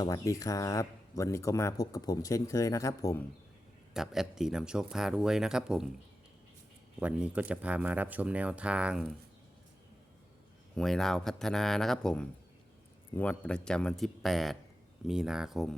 สวัสดีครับ วันนี้ก็มาพบกับผมเช่นเคยนะครับ ผมกับแอดตีนำโชคพารวยนะครับ ผม วันนี้ก็จะพามารับชมแนวทางหวยลาวพัฒนานะครับ ผม งวดประจำวันที่ 8 มีนาคม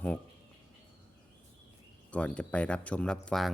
2566 ก่อนจะไปรับชมรับฟัง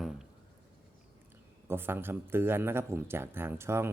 ก็ฟังคำเตือนนะครับ ผมจากทางช่อง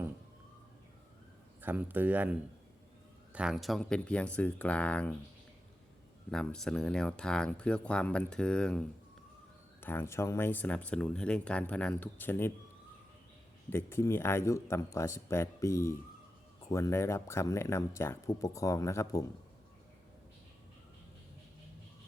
คำเตือน ทางช่องเป็นเพียงสื่อกลางนำเสนอแนวทางเพื่อความบันเทิง ทางช่องไม่สนับสนุนให้เล่นการพนันทุกชนิด เด็กที่มีอายุต่ำกว่า 18 ปี ควรได้รับคำแนะนำจากผู้ปกครองนะครับผม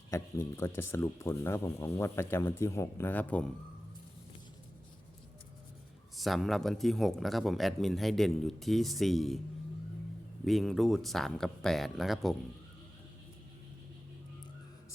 แอดมินก็จะสรุปผลนะครับผมของงวดประจำวันที่ 6 นะครับผมสำหรับวันที่ 6 นะครับผมแอดมินให้เด่นอยู่ที่ 4 วิ่งรูด 3 กับ 8 นะครับผม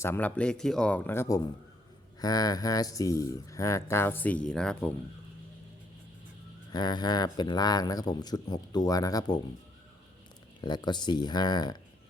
สำหรับเลขที่ออกนะครับผม 5 5 4 5 9 4 นะครับผม 55 เป็นล่างนะครับผมชุด 6 ตัวนะครับผม และก็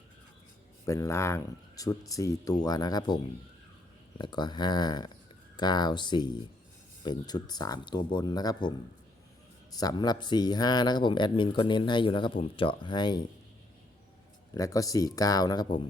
45 เป็นล่างชุด 4 ตัวนะครับผม แล้วก็ 5 9 4 เป็นชุด 3 ตัวบนนะครับผม สำหรับ 45 นะครับผมแอดมินก็เน้นให้อยู่นะครับผมเจาะให้ แล้วก็ 49 นะครับผม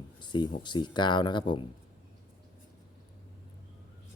4649 นะครับผม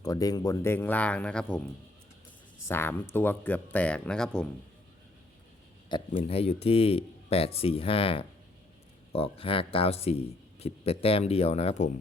ก็เด้งบนเด้งล่างนะครับผม 3 ตัวเกือบแตกนะครับผม แอดมินให้อยู่ที่ 845 ออก 594 ผิดไปแต้มเดียวนะครับผม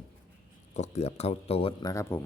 ก็เกือบเข้าโต๊ดนะครับผม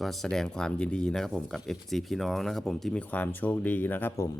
ก็แสดงความยินดีนะครับผมกับ FC พี่น้องนะครับผมที่มีความโชคดีนะครับผม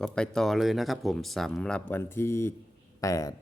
ก็ไปต่อเลยนะครับผมสำหรับวันที่ 8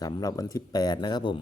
สำหรับวันที่ 8 นะครับผม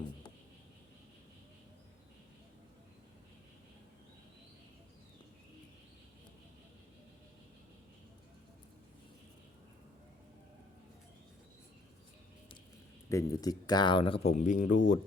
เด่นอยู่ที่ 9 นะครับผมวิ่งรูด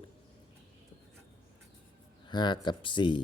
5 กับ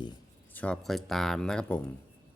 4 ชอบค่อยตามนะครับผม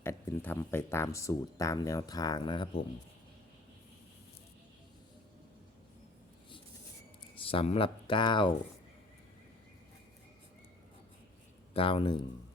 แอดเป็นทำไปตามสูตรตามแนวทางนะครับผมสำหรับ 9 91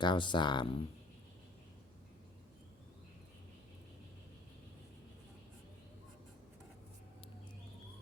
เก้าสาม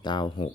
เก้าหก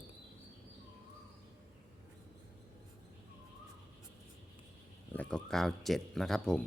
แล้วก็เก้าเจ็ดนะครับผม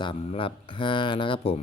สำหรับห้านะครับผม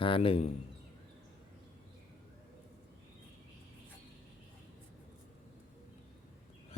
ห้าหนึ่ง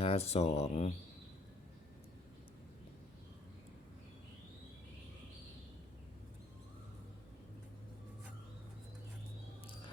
ห้าสอง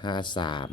ห้าสาม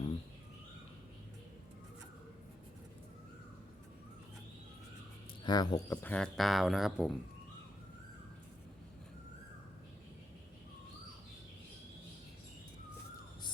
ห้าหกกับห้าเก้านะครับผม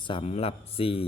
สำหรับสี่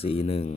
สี่หนึ่ง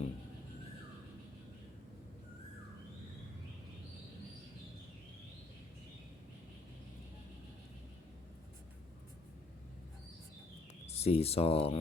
สี่สอง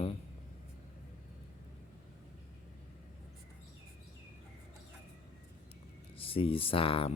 สี่สาม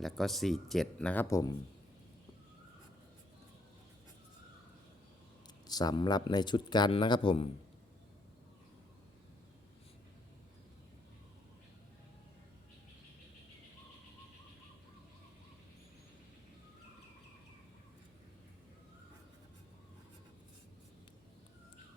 แล้วก็สี่เจ็ดนะครับผม สำหรับในชุดกันนะครับผม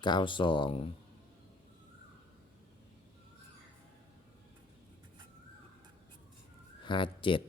เก้าสองห้าเจ็ด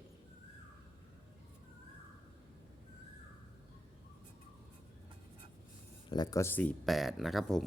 และก็สี่แปดนะครับผม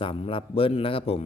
สำหรับเบิ้ลนะครับผม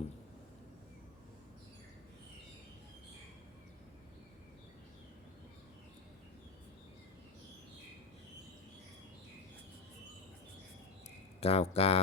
เก้าเก้า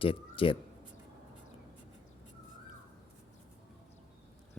เจ็ดเจ็ด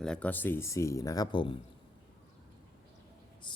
และก็สี่สี่นะครับผม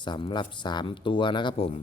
สำหรับสามตัวนะครับผม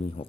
มีห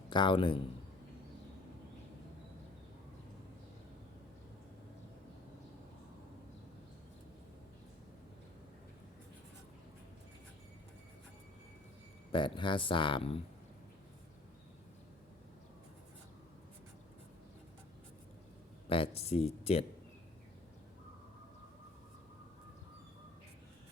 กเก้าหนึ่งแปดห้าสามแปดสี่เจ็ด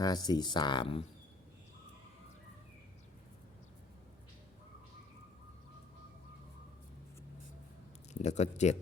ห้าสี่สามแล้วก็เจ็ด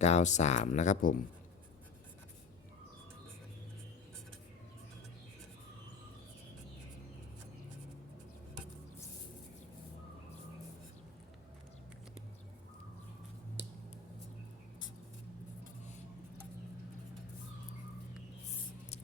เก้าสามนะครับผม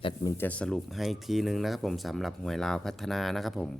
แอดมินจะสรุปให้ทีนึงนะครับผมสำหรับหวยลาวพัฒนานะครับผม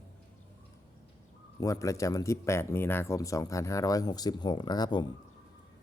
งวดประจำวันที่ 8 มีนาคม 2566 นะครับผม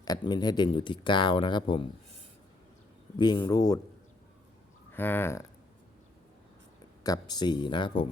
แอดมินให้เด่นอยู่ที่ 9 นะครับผม วิ่งรูด 5 กับ 4 นะครับผม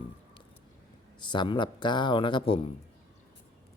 สำหรับ 9 นะครับผม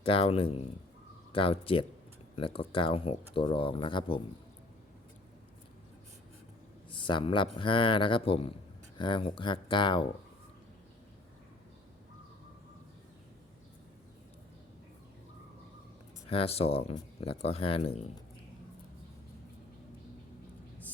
91 97 แล้วก็ 96 ตัวรองนะครับผม สำหรับ 5 นะครับผม 5 6 5 9 52 แล้วก็ 51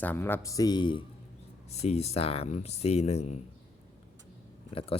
สำหรับ 4 43 41 แล้วก็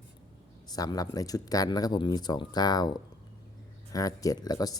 47 สำหรับในชุดกันนะครับผมมี 29 57 แล้วก็ 48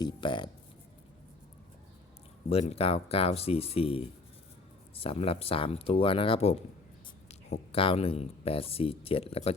เบิ้ล9944 สำหรับ 3 ตัวนะครับผม 691 847 แล้วก็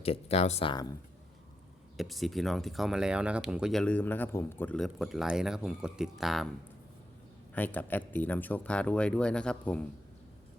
793 FC พี่น้องที่เข้ามาแล้วนะครับผมก็อย่าลืมนะครับผมกดเลิฟกดไลค์นะครับผมกดติดตาม ให้กับแอดตีนำโชคพารวยด้วยนะครับผม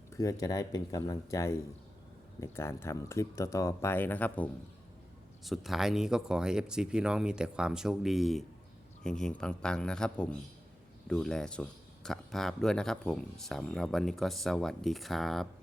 เพื่อจะได้เป็นกำลังใจในการทำคลิปต่อๆไปนะครับผม สุดท้ายนี้ก็ขอให้ FC พี่น้องมีแต่ความโชคดีเฮงๆ ปังๆ นะครับผมดูแลสุข ภาพด้วยนะครับผมสำหรับวันนี้ก็สวัสดีครับ